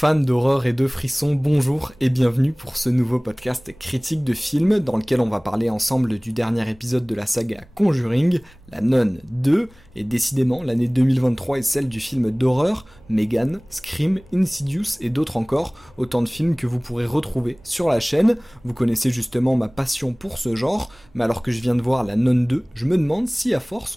Fans d'horreur et de frissons, bonjour et bienvenue pour ce nouveau podcast critique de film dans lequel on va parler ensemble du dernier épisode de la saga Conjuring, La Nonne 2, et décidément l'année 2023 est celle du film d'horreur, Megan, Scream, Insidious et d'autres encore, autant de films que vous pourrez retrouver sur la chaîne. Vous connaissez justement ma passion pour ce genre, mais alors que je viens de voir La Nonne 2, je me demande si à force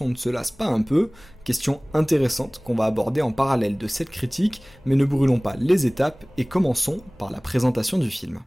on ne se lasse pas un peu. Question intéressante qu'on va aborder en parallèle de cette critique, mais ne brûlons pas les étapes et commençons par la présentation du film.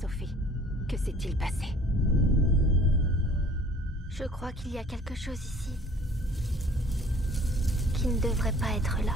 Sophie, que s'est-il passé? Je crois qu'il y a quelque chose ici qui ne devrait pas être là.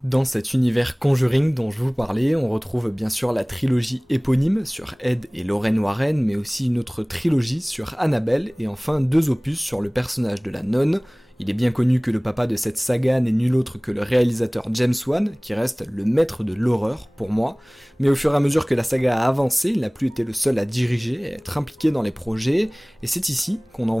Dans cet univers Conjuring dont je vous parlais, on retrouve bien sûr la trilogie éponyme sur Ed et Lorraine Warren, mais aussi une autre trilogie sur Annabelle, et enfin deux opus sur le personnage de la nonne, il est bien connu que le papa de cette saga n'est nul autre que le réalisateur James Wan, qui reste le maître de l'horreur pour moi, mais au fur et à mesure que la saga a avancé, il n'a plus été le seul à diriger et être impliqué dans les projets, et c'est ici qu'on en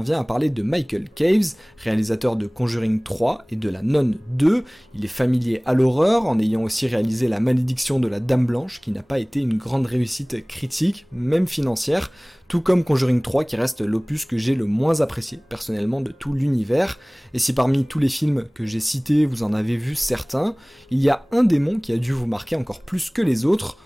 vient à parler de Michael Caves, réalisateur de Conjuring 3 et de La Nonne 2. Il est familier à l'horreur, en ayant aussi réalisé La Malédiction de la Dame Blanche, qui n'a pas été une grande réussite critique, même financière, tout comme Conjuring 3 qui reste l'opus que j'ai le moins apprécié personnellement de tout l'univers. Et si parmi tous les films que j'ai cités vous en avez vu certains, il y a un démon qui a dû vous marquer encore plus que les autres,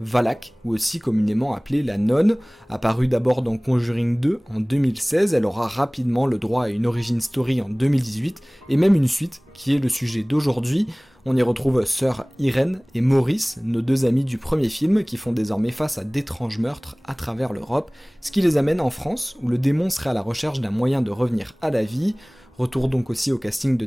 Valak, ou aussi communément appelée la nonne, apparue d'abord dans Conjuring 2 en 2016, elle aura rapidement le droit à une origin story en 2018, et même une suite, qui est le sujet d'aujourd'hui, on y retrouve sœur Irène et Maurice, nos deux amis du premier film, qui font désormais face à d'étranges meurtres à travers l'Europe, ce qui les amène en France, où le démon serait à la recherche d'un moyen de revenir à la vie. Retour donc aussi au casting de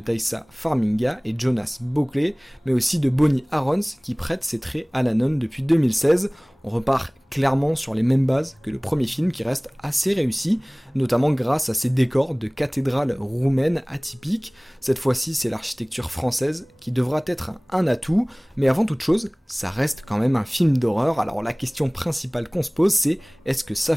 Taissa Farminga et Jonas Bockley, mais aussi de Bonnie Arons qui prête ses traits à la nonne depuis 2016. On repart clairement sur les mêmes bases que le premier film qui reste assez réussi, notamment grâce à ses décors de cathédrale roumaine atypiques. Cette fois-ci, c'est l'architecture française qui devra être un, atout, mais avant toute chose, ça reste quand même un film d'horreur. Alors la question principale qu'on se pose, c'est est-ce que ça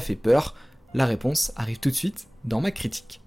fait peur? La réponse arrive tout de suite dans ma critique.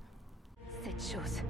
Chose,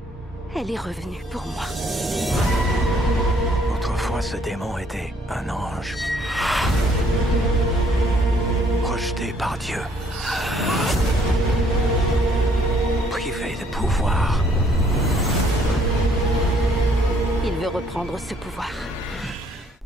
elle est revenue pour moi. Autrefois, ce démon était un ange. Rejeté par Dieu. Privé de pouvoir. Il veut reprendre ce pouvoir.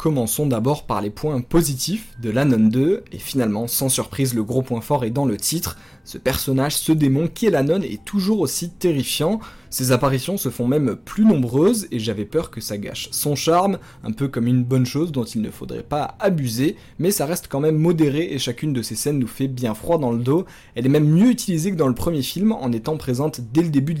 Commençons d'abord par les points positifs de l'Anon 2, et finalement, sans surprise, le gros point fort est dans le titre. Ce personnage, ce démon qui est l'Anon, est toujours aussi terrifiant. Ses apparitions se font même plus nombreuses et j'avais peur que ça gâche son charme, un peu comme une bonne chose dont il ne faudrait pas abuser, mais ça reste quand même modéré et chacune de ces scènes nous fait bien froid dans le dos. Elle est même mieux utilisée que dans le premier film en étant présente dès le début de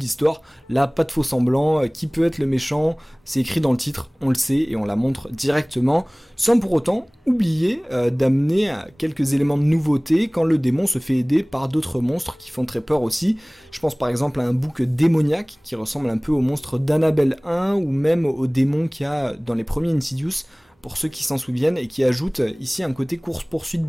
l'histoire. Là, pas de faux semblant, euh, qui peut être le méchant, c'est écrit dans le titre, on le sait et on la montre directement, sans pour autant oublier euh, d'amener quelques éléments de nouveauté quand le démon se fait aider par d'autres monstres qui font très peur aussi. Je pense par exemple à un bouc démoniaque qui ressemble un peu au monstre d'Annabelle 1 ou même au démon qu'il y a dans les premiers Insidious pour ceux qui s'en souviennent et qui ajoute ici un côté course-poursuite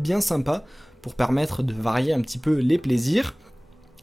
bien sympa pour permettre de varier un petit peu les plaisirs.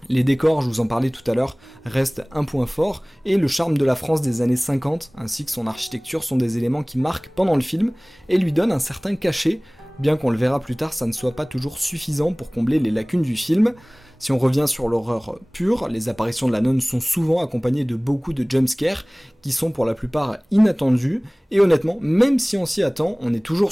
Les décors, je vous en parlais tout à l'heure, restent un point fort, et le charme de la France des années 50 ainsi que son architecture sont des éléments qui marquent pendant le film et lui donnent un certain cachet, bien qu'on le verra plus tard, ça ne soit pas toujours suffisant pour combler les lacunes du film. Si on revient sur l'horreur pure, les apparitions de la nonne sont souvent accompagnées de beaucoup de jumpscares qui sont pour la plupart inattendus, et honnêtement, même si on s'y attend, on est toujours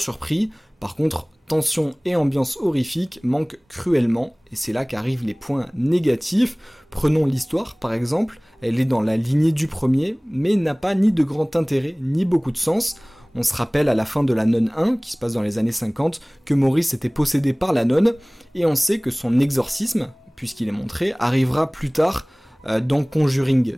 surpris. Par contre, tension et ambiance horrifique manquent cruellement, et c'est là qu'arrivent les points négatifs. Prenons l'histoire par exemple, elle est dans la lignée du premier, mais n'a pas ni de grand intérêt, ni beaucoup de sens. On se rappelle à la fin de la nonne 1, qui se passe dans les années 50, que Maurice était possédé par la nonne, et on sait que son exorcisme, puisqu'il est montré, arrivera plus tard euh, dans Conjuring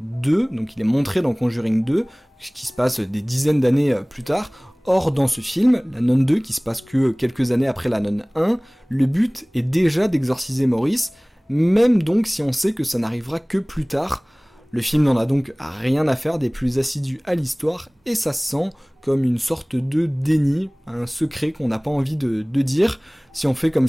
2, donc il est montré dans Conjuring 2, ce qui se passe des dizaines d'années euh, plus tard. Or, dans ce film, la nonne 2, qui se passe que quelques années après la nonne 1, le but est déjà d'exorciser Maurice, même donc si on sait que ça n'arrivera que plus tard. Le film n'en a donc rien à faire des plus assidus à l'histoire, et ça se sent comme une sorte de déni, un secret qu'on n'a pas envie de, dire. Si on fait comme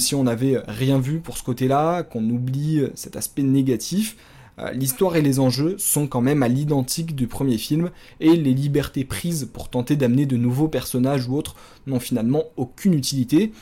si on n'avait rien vu pour ce côté-là, qu'on oublie cet aspect négatif, euh, l'histoire et les enjeux sont quand même à l'identique du premier film, et les libertés prises pour tenter d'amener de nouveaux personnages ou autres n'ont finalement aucune utilité.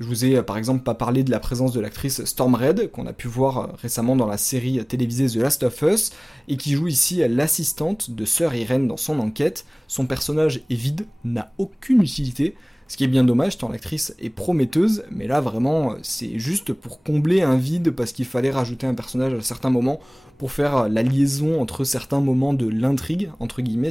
Je vous ai euh, par exemple pas parlé de la présence de l'actrice Storm Red, qu'on a pu voir euh, récemment dans la série télévisée The Last of Us, et qui joue ici l'assistante de Sœur Irene dans son enquête. Son personnage est vide, n'a aucune utilité, ce qui est bien dommage tant l'actrice est prometteuse, mais là vraiment c'est juste pour combler un vide parce qu'il fallait rajouter un personnage à certains moments pour faire la liaison entre certains moments de l'intrigue, entre guillemets,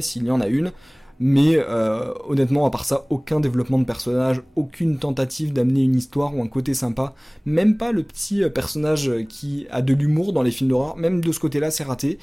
s'il y en a une. Mais euh, honnêtement, à part ça, aucun développement de personnage, aucune tentative d'amener une histoire ou un côté sympa, même pas le petit euh, personnage qui a de l'humour dans les films d'horreur, même de ce côté-là, c'est raté.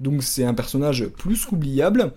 Donc c'est un personnage plus qu'oubliable.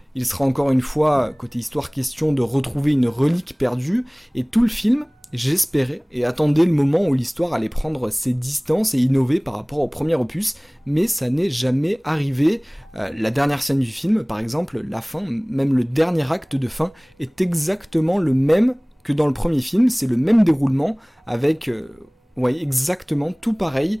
Il sera encore une fois, côté histoire, question de retrouver une relique perdue, et tout le film J'espérais et attendais le moment où l'histoire allait prendre ses distances et innover par rapport au premier opus, mais ça n'est jamais arrivé. Euh, la dernière scène du film, par exemple, la fin, même le dernier acte de fin, est exactement le même que dans le premier film, c'est le même déroulement avec... Euh, exactement tout pareil.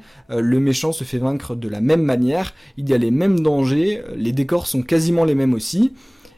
Euh, le méchant se fait vaincre de la même manière, il y a les mêmes dangers, les décors sont quasiment les mêmes aussi.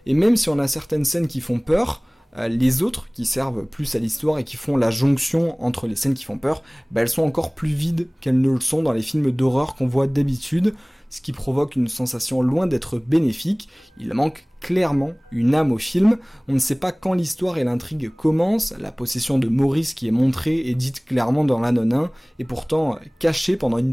Et même si on a certaines scènes qui font peur, les autres, qui servent plus à l'histoire et qui font la jonction entre les scènes qui font peur, bah, elles sont encore plus vides qu'elles ne le sont dans les films d'horreur qu'on voit d'habitude, ce qui provoque une sensation loin d'être bénéfique. Il manque clairement une âme au film. On ne sait pas quand l'histoire et l'intrigue commencent. La possession de Maurice qui est montrée et dite clairement dans l'anonin est pourtant cachée pendant une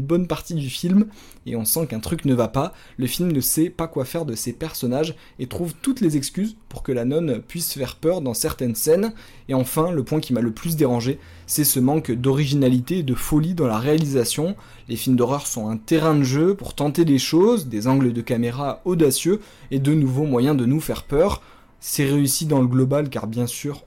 bonne partie du film et on sent qu'un truc ne va pas. Le film ne sait pas quoi faire de ses personnages et trouve toutes les excuses pour que la nonne puisse faire peur dans certaines scènes. Et enfin, le point qui m'a le plus dérangé, c'est ce manque d'originalité et de folie dans la réalisation. Les films d'horreur sont un terrain de jeu pour tenter des choses, des angles de caméra audacieux et de nouveaux moyens de nous faire peur. C'est réussi dans le global car bien sûr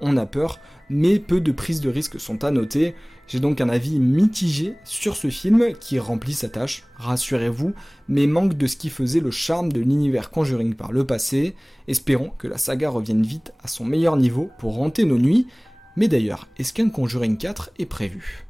on a peur, mais peu de prises de risque sont à noter. J'ai donc un avis mitigé sur ce film qui remplit sa tâche, rassurez-vous, mais manque de ce qui faisait le charme de l'univers Conjuring par le passé. Espérons que la saga revienne vite à son meilleur niveau pour hanter nos nuits. Mais d'ailleurs, est-ce qu'un Conjuring 4 est prévu?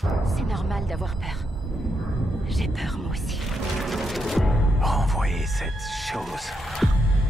C'est normal d'avoir peur. J'ai peur moi aussi. Renvoyer cette chose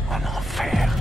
en enfer.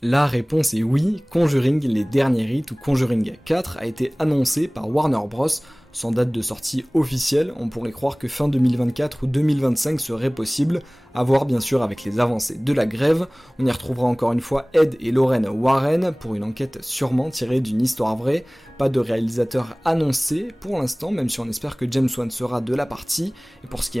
La réponse est oui, Conjuring les derniers rites ou Conjuring 4 a été annoncé par Warner Bros sans date de sortie officielle, on pourrait croire que fin 2024 ou 2025 serait possible, à voir bien sûr avec les avancées de la grève. On y retrouvera encore une fois Ed et Lorraine Warren pour une enquête sûrement tirée d'une histoire vraie. Pas de réalisateur annoncé pour l'instant, même si on espère que James Wan sera de la partie. Et pour ce qui est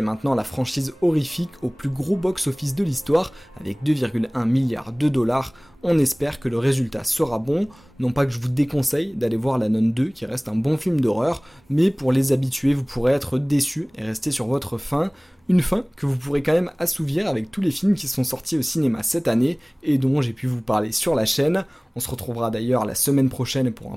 maintenant la franchise horrifique au plus gros box-office de l'histoire, avec 2,1 milliards de dollars, on espère que le résultat sera bon. Non pas que je vous déconseille d'aller voir La Nonne 2, qui reste un bon film d'horreur, mais pour les habitués, vous pourrez être déçus et rester sur votre fin. Une fin que vous pourrez quand même assouvir avec tous les films qui sont sortis au cinéma cette année et dont j'ai pu vous parler sur la chaîne. On se retrouvera d'ailleurs la semaine prochaine pour un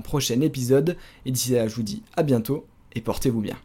prochain épisode. Et d'ici là, je vous dis à bientôt et portez-vous bien.